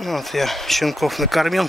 Вот я щенков накормил.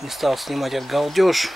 Не стал снимать этот галдеж.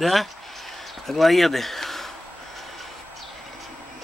Да? Аглоеды.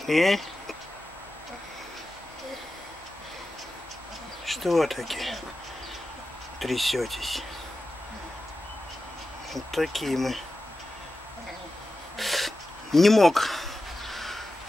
И? Что вы такие? Трясетесь. Вот такие мы. Не мог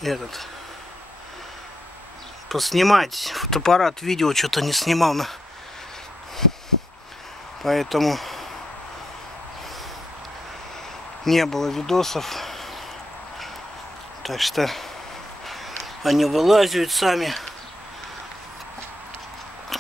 этот поснимать. Фотоаппарат, видео что-то не снимал на. Поэтому не было видосов. Так что они вылазят сами.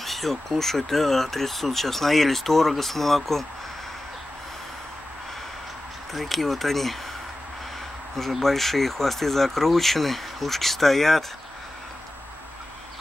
Все кушают да, трясут. Сейчас наелись творога с молоком. Такие вот они. Уже большие хвосты закручены ушки стоят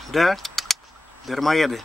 да? Дармоеды.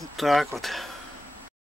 Вот так вот